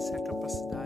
ser a capacidade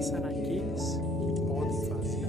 pensa naqueles que podem fazer.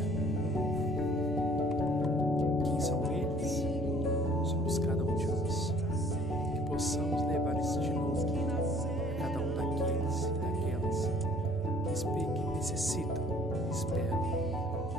Quem são eles? Somos cada um de nós. Que possamos levar isso de novo a cada um daqueles e daquelas que necessitam, esperam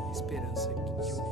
a esperança que. um